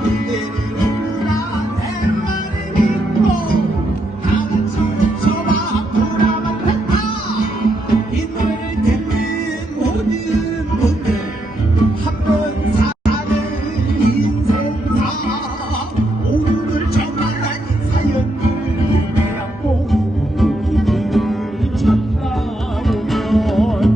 그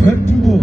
별주고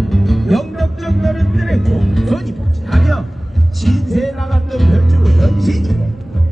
영덕적 어른들의 공손이 복진하며 진세 나갔던 별주고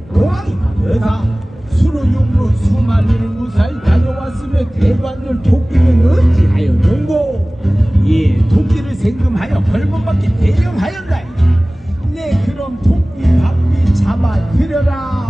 공항이 여사 수로용으로 수많은 무사히 다녀왔으며 대관절 토끼는 어찌하여 토끼를 벌금받게 대령하였나이 네 그럼 토끼 밥비 잡아 드려라